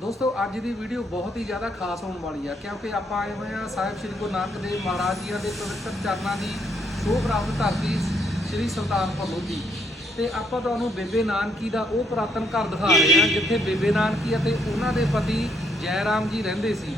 ਦੋਸਤੋ, ਅੱਜ ਦੀ ਵੀਡੀਓ ਬਹੁਤ ਹੀ ਜ਼ਿਆਦਾ ਖਾਸ ਹੋਣ ਵਾਲੀ ਆ, ਕਿਉਂਕਿ ਆਪਾਂ ਆਏ ਹੋਏ ਆ ਸਾਹਿਬ ਸ੍ਰੀ ਗੁਰੂ ਨਾਨਕ ਦੇਵ ਮਹਾਰਾਜ ਜੀਆਂ ਦੇ ਪਵਿੱਤਰ ਚਰਨਾਂ ਦੀ ਸ਼ੋਭ ਪ੍ਰਾਪਤ ਧਰਤੀ ਸ੍ਰੀ ਸੁਲਤਾਨਪੁਰ ਲੋਧੀ ਤੇ ਆਪਾਂ ਤੁਹਾਨੂੰ ਬੇਬੇ ਨਾਨਕੀ ਦਾ ਉਹ ਪੁਰਾਤਨ ਘਰ ਦਿਖਾ ਰਹੇ ਆ ਜਿੱਥੇ ਬੇਬੇ ਨਾਨਕੀ ਅਤੇ ਉਹਨਾਂ ਦੇ ਪਤੀ ਜੈ ਰਾਮ ਜੀ ਰਹਿੰਦੇ ਸੀ।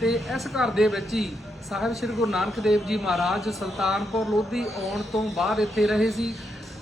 ਤੇ ਇਸ ਘਰ ਦੇ ਵਿੱਚ ਹੀ ਸਾਹਿਬ ਸ੍ਰੀ ਗੁਰੂ ਨਾਨਕ ਦੇਵ ਜੀ ਮਹਾਰਾਜ ਸੁਲਤਾਨਪੁਰ ਲੋਧੀ ਆਉਣ ਤੋਂ ਬਾਅਦ ਇੱਥੇ ਰਹੇ ਸੀ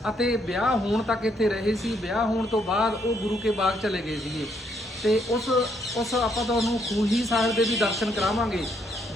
ਅਤੇ ਵਿਆਹ ਹੋਣ ਤੱਕ ਇੱਥੇ ਰਹੇ ਸੀ। ਵਿਆਹ ਹੋਣ ਤੋਂ ਬਾਅਦ ਉਹ ਗੁਰੂ ਕੇ ਬਾਗ ਚਲੇ ਗਏ ਸੀਗੇ। ਤੇ ਉਸ ਉਸ ਆਪਾਂ ਤੁਹਾਨੂੰ ਖੂਹੀ ਸਾਹਿਬ ਦੇ ਵੀ ਦਰਸ਼ਨ ਕਰਾਵਾਂਗੇ,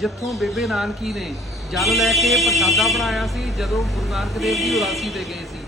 ਜਿੱਥੋਂ ਬੇਬੇ ਨਾਨਕੀ ਨੇ ਜਲ ਲੈ ਕੇ ਪ੍ਰਸ਼ਾਦਾ ਬਣਾਇਆ ਸੀ, ਜਦੋਂ ਗੁਰੂ ਨਾਨਕ ਦੇਵ ਜੀ ਉਦਾਸੀ ਤੇ ਗਏ ਸੀ।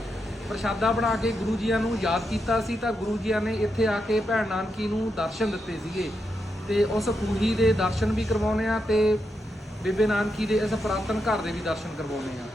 ਪ੍ਰਸ਼ਾਦਾ ਬਣਾ ਕੇ ਗੁਰੂ ਜੀਆਂ ਨੂੰ ਯਾਦ ਕੀਤਾ ਸੀ, ਤਾਂ ਗੁਰੂ ਜੀਆਂ ਨੇ ਇੱਥੇ ਆ ਕੇ ਭੈਣ ਨਾਨਕੀ ਨੂੰ ਦਰਸ਼ਨ ਦਿੱਤੇ ਸੀਗੇ। ਤੇ ਉਸ ਖੂਹੀ ਦੇ ਦਰਸ਼ਨ ਵੀ ਕਰਵਾਉਣੇ ਆ ਤੇ ਬੇਬੇ ਨਾਨਕੀ ਦੇ ਇਸ ਪੁਰਾਤਨ ਘਰ ਦੇ ਵੀ ਦਰਸ਼ਨ ਕਰਵਾਉਣੇ ਆ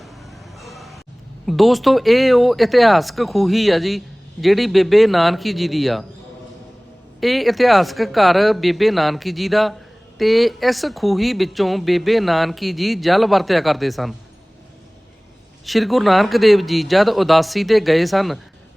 ਦੋਸਤੋ, ਇਹ ਉਹ ਇਤਿਹਾਸਕ ਖੂਹੀ ਆ ਜੀ, ਜਿਹੜੀ ਬੇਬੇ ਨਾਨਕੀ ਜੀ ਦੀ ਆ। ਇਹ ਇਤਿਹਾਸਕ ਘਰ ਬੇਬੇ ਨਾਨਕੀ ਜੀ ਦਾ ਤੇ ਇਸ ਖੂਹੀ ਵਿੱਚੋਂ ਬੇਬੇ ਨਾਨਕੀ ਜੀ ਜਲ ਵਰਤਿਆ ਕਰਦੇ ਸਨ। ਸ਼੍ਰੀ ਗੁਰੂ ਨਾਨਕ ਦੇਵ ਜੀ ਜਦ ਉਦਾਸੀ ਤੇ ਗਏ ਸਨ,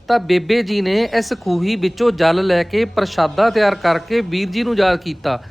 ਤਾਂ ਬੇਬੇ ਜੀ ਨੇ ਇਸ ਖੂਹੀ ਵਿੱਚੋਂ ਜਲ ਲੈ ਕੇ ਪ੍ਰਸ਼ਾਦਾ ਤਿਆਰ ਕਰਕੇ ਵੀਰ ਜੀ ਨੂੰ ਯਾਦ ਕੀਤਾ।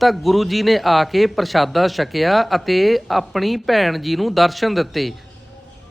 ਤਾਂ ਗੁਰੂ ਜੀ ਨੇ ਆ ਕੇ ਪ੍ਰਸ਼ਾਦਾ ਛਕਿਆ ਅਤੇ ਆਪਣੀ ਭੈਣ ਜੀ ਨੂੰ ਦਰਸ਼ਨ ਦਿੱਤੇ।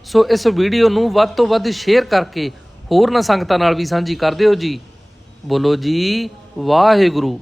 ਸੋ ਇਸ ਵੀਡੀਓ ਨੂੰ ਵੱਧ ਤੋਂ ਵੱਧ ਸ਼ੇਅਰ ਕਰਕੇ ਹੋਰ ਨਾ ਸੰਗਤਾਂ ਨਾਲ ਵੀ ਸਾਂਝੀ ਕਰ ਦਿਓ ਜੀ। ਬੋਲੋ ਜੀ ਵਾਹਿਗੁਰੂ